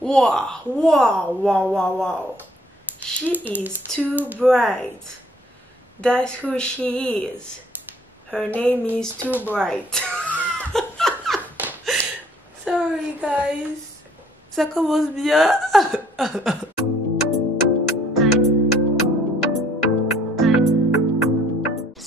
Wow, wow, wow, wow, wow. She is too bright. That's who she is. Her name is too bright. Sorry guys. Ça commence bien.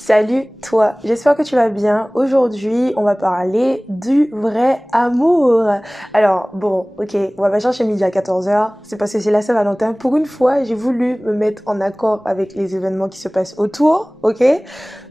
Salut toi, j'espère que tu vas bien. Aujourd'hui, on va parler du vrai amour. Alors, bon, ok, on va pas chercher midi à 14h, c'est parce que c'est la Saint-Valentin. Pour une fois, j'ai voulu me mettre en accord avec les événements qui se passent autour, ok?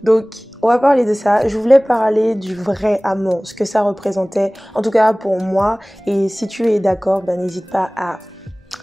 Donc, on va parler de ça. Je voulais parler du vrai amour, ce que ça représentait, en tout cas pour moi. Et si tu es d'accord, ben n'hésite pas à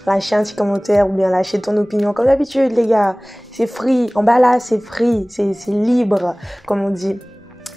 lâcher un petit commentaire ou bien lâcher ton opinion. Comme d'habitude, les gars, c'est free. En bas là, c'est free, c'est libre, comme on dit.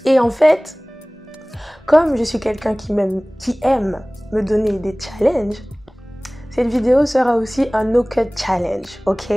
Et en fait, comme je suis quelqu'un qui, qui aime me donner des challenges, cette vidéo sera aussi un no-cut challenge, ok?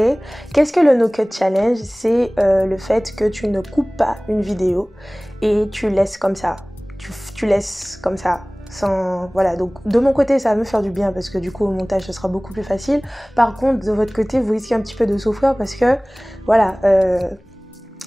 Qu'est-ce que le no-cut challenge? C'est euh, le fait que tu ne coupes pas une vidéo et tu laisses comme ça. Tu, tu laisses comme ça voilà donc de mon côté ça va me faire du bien parce que du coup au montage ce sera beaucoup plus facile par contre de votre côté vous risquez un petit peu de souffrir parce que voilà euh,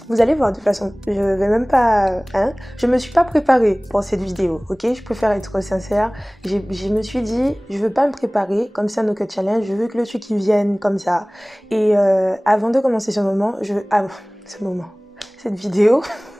vous allez voir de toute façon, je vais même pas, hein, je me suis pas préparée pour cette vidéo, ok? Je préfère être sincère. Je me suis dit, je veux pas me préparer comme ça nos challenge. Je veux que le truc vienne comme ça. Et euh, avant de commencer ce moment, je, ah, ce moment, cette vidéo,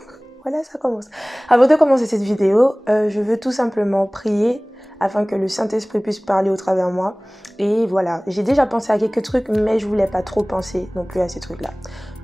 voilà, ça commence. Avant de commencer cette vidéo, euh, je veux tout simplement prier afin que le Saint-Esprit puisse parler au travers de moi. Et voilà, j'ai déjà pensé à quelques trucs, mais je voulais pas trop penser non plus à ces trucs-là.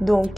Donc,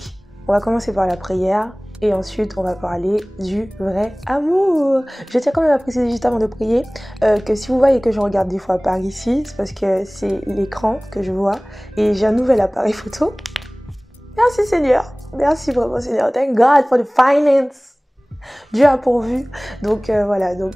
on va commencer par la prière. Et ensuite, on va parler du vrai amour. Je tiens quand même à préciser juste avant de prier euh, que si vous voyez que je regarde des fois par ici, c'est parce que c'est l'écran que je vois et j'ai un nouvel appareil photo. Merci Seigneur. Merci vraiment Seigneur. Thank God for the finance. Dieu a pourvu. Donc euh, voilà, donc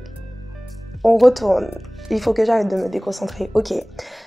on retourne. Il faut que j'arrête de me déconcentrer. Ok.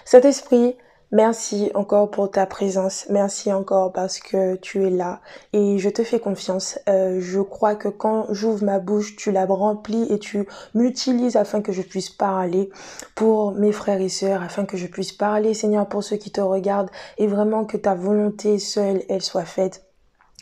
Cet esprit, Merci encore pour ta présence. Merci encore parce que tu es là et je te fais confiance. Euh, je crois que quand j'ouvre ma bouche, tu la remplis et tu m'utilises afin que je puisse parler pour mes frères et sœurs, afin que je puisse parler, Seigneur, pour ceux qui te regardent et vraiment que ta volonté seule, elle soit faite.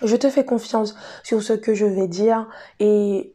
Je te fais confiance sur ce que je vais dire et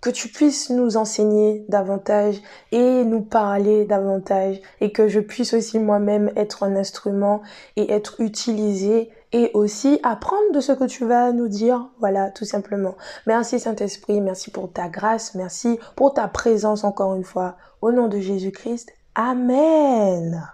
que tu puisses nous enseigner davantage et nous parler davantage et que je puisse aussi moi-même être un instrument et être utilisé et aussi apprendre de ce que tu vas nous dire. Voilà, tout simplement. Merci Saint-Esprit, merci pour ta grâce, merci pour ta présence encore une fois. Au nom de Jésus-Christ, Amen.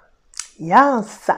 Yes.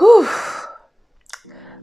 Ouf.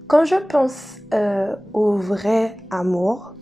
Quand je pense euh, au vrai amour,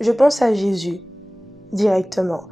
je pense à Jésus directement.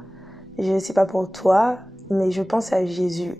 Je ne sais pas pour toi, mais je pense à Jésus,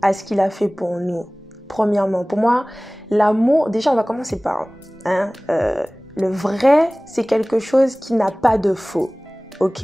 à ce qu'il a fait pour nous. Premièrement, pour moi, l'amour, déjà on va commencer par, hein, euh, le vrai, c'est quelque chose qui n'a pas de faux, ok?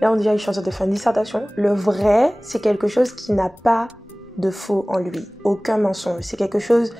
Là on dirait que je suis en de faire une dissertation. Le vrai, c'est quelque chose qui n'a pas de faux en lui, aucun mensonge. C'est quelque chose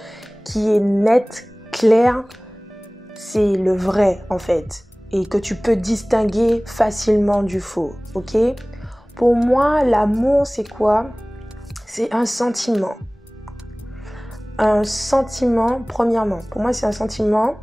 qui est net, clair, c'est le vrai en fait. Et que tu peux distinguer facilement du faux, ok? Pour moi, l'amour, c'est quoi? C'est un sentiment. Un sentiment, premièrement, pour moi, c'est un sentiment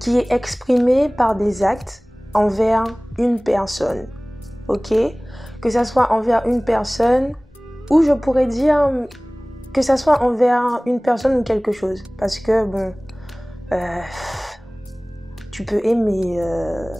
qui est exprimé par des actes envers une personne, ok? Que ça soit envers une personne ou je pourrais dire que ça soit envers une personne ou quelque chose. Parce que, bon, euh, tu peux aimer euh,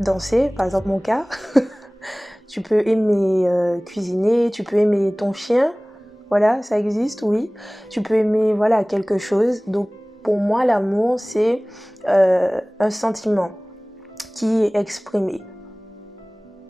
danser, par exemple mon cas. tu peux aimer euh, cuisiner, tu peux aimer ton chien. Voilà, ça existe, oui. Tu peux aimer voilà quelque chose. Donc pour moi, l'amour, c'est un sentiment qui est exprimé.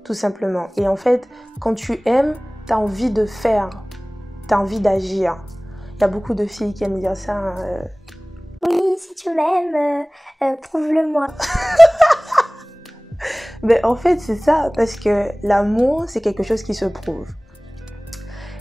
Tout simplement. Et en fait, quand tu aimes, tu as envie de faire. Tu as envie d'agir. Il y a beaucoup de filles qui aiment dire ça. Hein, oui, si tu m'aimes, euh, euh, prouve-le-moi. Mais en fait, c'est ça, parce que l'amour, c'est quelque chose qui se prouve.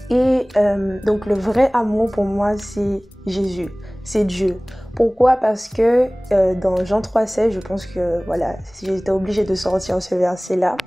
Et euh, donc le vrai amour pour moi, c'est Jésus, c'est Dieu. Pourquoi? Parce que dans Jean 3,16, je pense que voilà, j'étais obligée de sortir ce verset-là.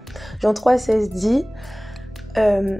Jean 3,16 dit Euh,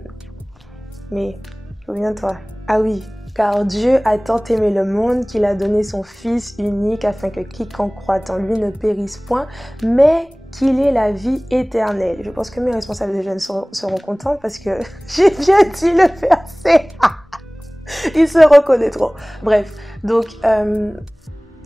mais, souviens-toi. Ah oui, car Dieu a tant aimé le monde qu'il a donné son Fils unique afin que quiconque croit en lui ne périsse point, mais qu'il ait la vie éternelle. Je pense que mes responsables de jeunes seront, contents parce que j'ai bien dit le verset. Ils se reconnaîtront. Bref, donc euh,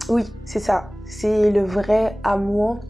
oui, c'est ça. C'est le vrai amour.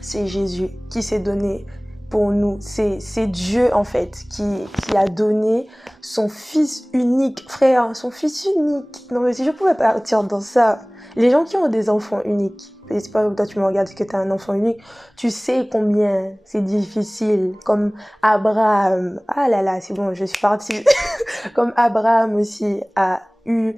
C'est Jésus qui s'est donné pour nous. C'est Dieu en fait qui, qui a donné son fils unique. Frère, son fils unique. Non mais si je pouvais partir dans ça. Les gens qui ont des enfants uniques, c'est pas toi tu me regardes que tu as un enfant unique, tu sais combien c'est difficile. Comme Abraham, ah là là, c'est bon, je suis partie. Comme Abraham aussi a eu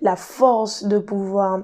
la force de pouvoir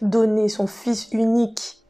donner son fils unique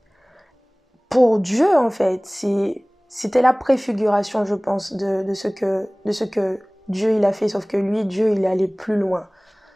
pour Dieu en fait. C'est c'était la préfiguration, je pense, de, de, ce que, de ce que Dieu il a fait, sauf que lui, Dieu, il est allé plus loin.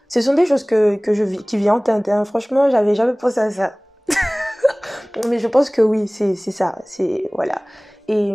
Ce sont des choses que, que je qui viennent en tête. Hein. Franchement, j'avais jamais pensé à ça. Mais je pense que oui, c'est ça. C'est, voilà. Et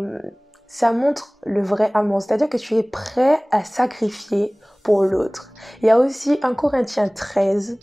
ça montre le vrai amour. C'est-à-dire que tu es prêt à sacrifier pour l'autre. Il y a aussi un Corinthiens 13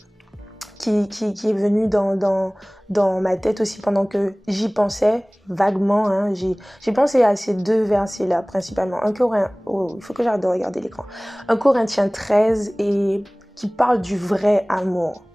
qui, est venu dans, dans, dans ma tête aussi pendant que j'y pensais vaguement. Hein, j'ai pensé à ces deux versets-là principalement. Un Corinthien, oh, il faut que j'arrête de regarder l'écran. Un Corinthien 13 et qui parle du vrai amour.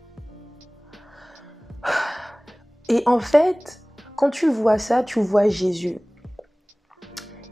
Et en fait, quand tu vois ça, tu vois Jésus.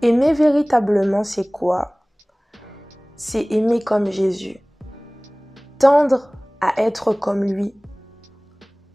Aimer véritablement, c'est quoi? C'est aimer comme Jésus. Tendre à être comme lui.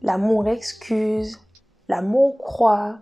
L'amour excuse, l'amour croit,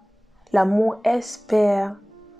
l'amour espère,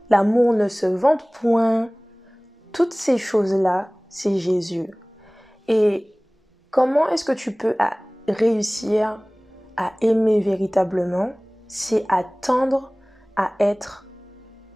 l'amour ne se vante point. Toutes ces choses-là, c'est Jésus. Et comment est-ce que tu peux réussir à aimer véritablement? C'est à tendre à être.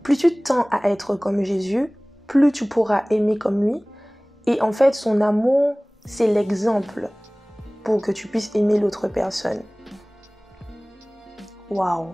Plus tu tends à être comme Jésus, plus tu pourras aimer comme lui. Et en fait, son amour, c'est l'exemple que tu puisses aimer l'autre personne. Waouh.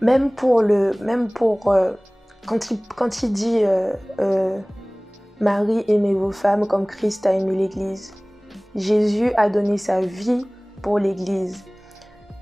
Même pour le, même pour euh, quand il quand il dit euh, euh, Marie aimez vos femmes comme Christ a aimé l'Église. Jésus a donné sa vie pour l'Église.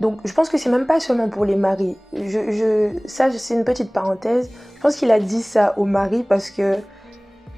Donc je pense que c'est même pas seulement pour les maris. Je, je ça c'est une petite parenthèse. Je pense qu'il a dit ça aux maris parce que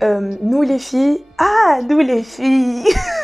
nous les filles, ah nous les filles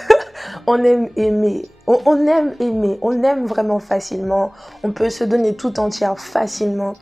on aime aimer. On, aime aimer. On aime vraiment facilement. On peut se donner tout entière facilement.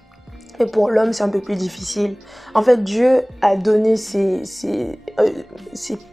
Et pour l'homme, c'est un peu plus difficile. En fait, Dieu a donné ses, ses, euh,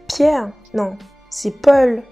Pierre. Non, c'est Paul.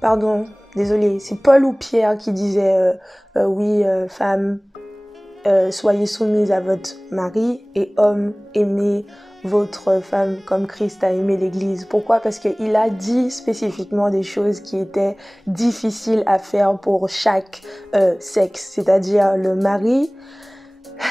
Pardon, désolé. C'est Paul ou Pierre qui disait euh, euh, oui, femme, soyez soumise à votre mari et homme, aimez votre femme comme Christ a aimé l'Église. Pourquoi? Parce qu'il a dit spécifiquement des choses qui étaient difficiles à faire pour chaque euh, sexe, c'est-à-dire le mari.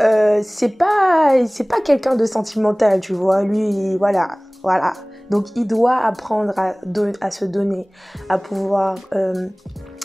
Euh, c'est pas pas quelqu'un de sentimental tu vois lui voilà voilà donc il doit apprendre à, à se donner à pouvoir euh,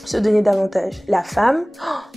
se donner davantage. La femme,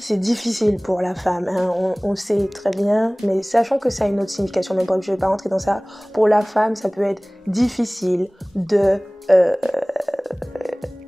c'est difficile pour la femme, hein. on, sait très bien, mais sachant que ça a une autre signification, même pas je vais pas rentrer dans ça, pour la femme, ça peut être difficile de... Euh,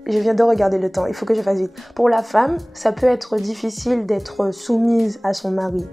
je viens de regarder le temps, il faut que je fasse vite. Pour la femme, ça peut être difficile d'être soumise à son mari.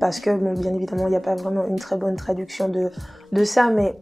Parce que, bon, bien évidemment, il n'y a pas vraiment une très bonne traduction de, de ça, mais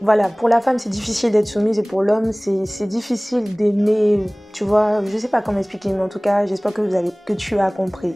voilà, pour la femme, c'est difficile d'être soumise et pour l'homme, c'est difficile d'aimer. Tu vois, je sais pas comment expliquer, mais en tout cas, j'espère que, vous que tu as compris.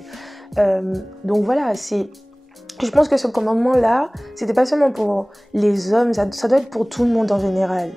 Euh, donc voilà, c'est. Je pense que ce commandement-là, c'était pas seulement pour les hommes, ça doit être pour tout le monde en général.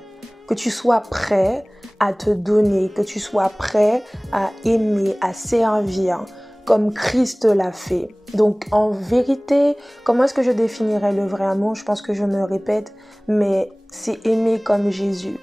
Que tu sois prêt à te donner, que tu sois prêt à aimer, à servir, comme Christ l'a fait. Donc en vérité, comment est-ce que je définirais le vrai amour? Je pense que je me répète, mais c'est aimer comme Jésus.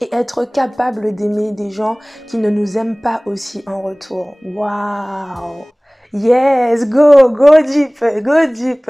Et être capable d'aimer des gens qui ne nous aiment pas aussi en retour. Waouh Yes, go, go deep, go deep.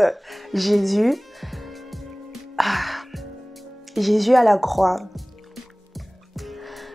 Jésus, ah, Jésus à la croix.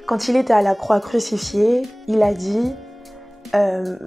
Quand il était à la croix crucifié, il a dit, euh,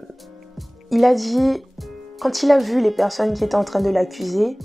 il a dit, quand il a vu les personnes qui étaient en train de l'accuser,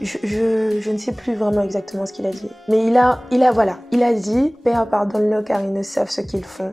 je, je, ne sais plus vraiment exactement ce qu'il a dit. Mais il a, il a, voilà, il a dit, Père, pardonne-le car ils ne savent ce qu'ils font.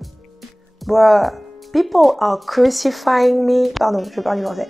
People are crucifying me. Pardon, je parle français.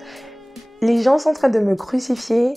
Les gens sont en train de me crucifier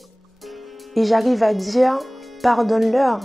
et j'arrive à dire, pardonne-leur.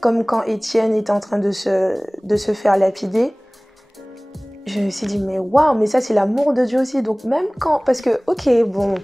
Comme quand Étienne était en train de se, de se faire lapider. Je me suis dit, mais waouh, mais ça c'est l'amour de Dieu aussi. Donc même quand, parce que, ok, bon,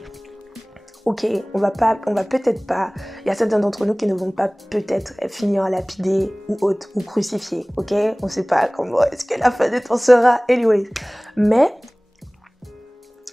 ok, on va pas, on va peut-être pas, il y a certains d'entre nous qui ne vont pas peut-être finir lapidés ou autres ou crucifiés, ok? On sait pas comment est-ce que la fin des temps sera, anyway. Mais,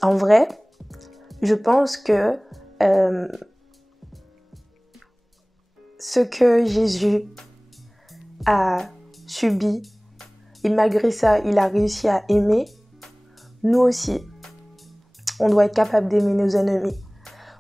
en vrai, je pense que euh, ce que Jésus a subi, et malgré ça, il a réussi à aimer, nous aussi, on doit être capable d'aimer nos ennemis.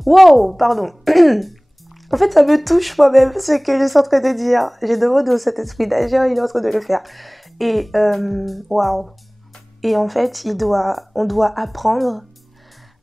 Wow, pardon. en fait, ça me touche moi-même ce que je suis en train de dire. J'ai demandé au Saint-Esprit d'agir, il est en train de le faire. Et waouh. Et en fait, il doit, on doit apprendre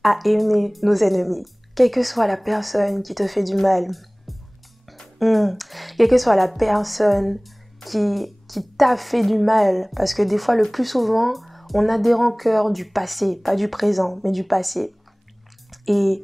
à aimer nos ennemis. Quelle que soit la personne qui te fait du mal, hmm, quelle que soit la personne qui, qui t'a fait du mal, parce que des fois, le plus souvent, on a des rancœurs du passé, pas du présent, mais du passé. Et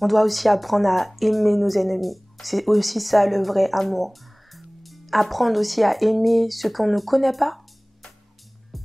on doit aussi apprendre à aimer nos ennemis. C'est aussi ça le vrai amour. Apprendre aussi à aimer ce qu'on ne connaît pas.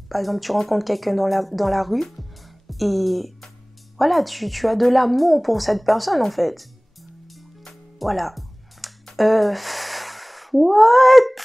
Par exemple, tu rencontres quelqu'un dans la, dans la rue et voilà, tu, tu as de l'amour pour cette personne en fait. Voilà. Euh, what?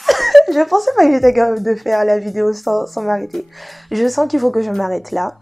Je pensais pas que j'étais capable de faire la vidéo sans, m'arrêter. Je sens qu'il faut que je m'arrête là.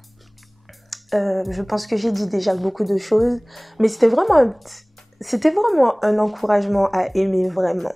Euh, je pense que j'ai dit déjà beaucoup de choses, mais c'était vraiment, c'était vraiment un encouragement à aimer vraiment,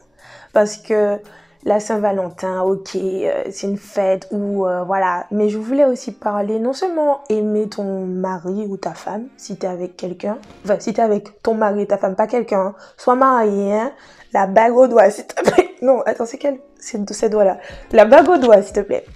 parce que la Saint-Valentin, ok, euh, c'est une fête ou euh, voilà, mais je voulais aussi parler non seulement aimer ton mari ou ta femme si t'es avec quelqu'un, enfin si t'es avec ton mari et ta femme, pas quelqu'un, hein. sois marié, hein, la bague au doigt s'il te plaît. Non, attends, c'est quel, c'est de ces doigts-là, la bague au doigt s'il te plaît.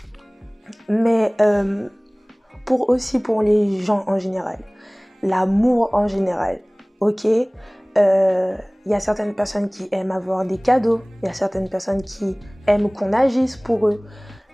Mais euh, pour aussi pour les gens en général. L'amour en général. Ok? Il y a certaines personnes qui aiment avoir des cadeaux. Il y a certaines personnes qui aiment qu'on agisse pour eux.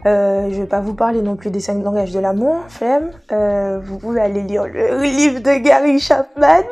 Euh, je vais pas vous parler non plus des cinq langages de l'amour, flemme. Euh, vous pouvez aller lire le livre de Gary Chapman.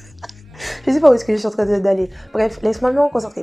je sais pas où est-ce que je suis en train d'aller. Bref, laisse-moi me concentrer.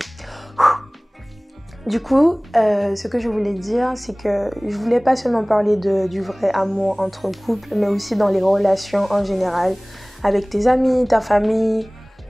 Du coup, euh, ce que je voulais dire, c'est que je voulais pas seulement parler de, du vrai amour entre couples, mais aussi dans les relations en général, avec tes amis, ta famille,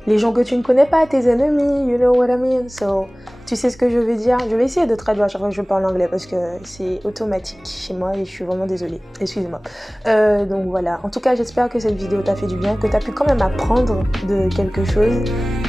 les gens que tu ne connais pas, tes ennemis, you know what I mean? So, tu sais ce que je veux dire? Je vais essayer de traduire à chaque fois que je parle anglais parce que c'est automatique chez moi et je suis vraiment désolée. Excusez-moi. Euh, donc voilà. En tout cas, j'espère que cette vidéo t'a fait du bien, que tu as pu quand même apprendre de quelque chose.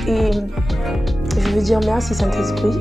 Et je veux dire merci Saint-Esprit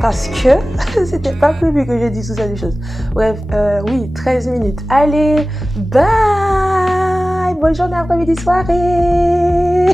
parce que c'était pas prévu que je dise tout ça des choses. Bref, euh, oui, 13 minutes. Allez, bye Bonne journée, après-midi, soirée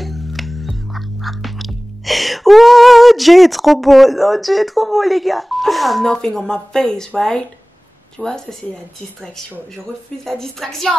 Wow, Dieu est trop beau. Oh, Dieu est trop beau, les gars. I have nothing on my face, right? Tu vois, ça c'est la distraction. Je refuse la distraction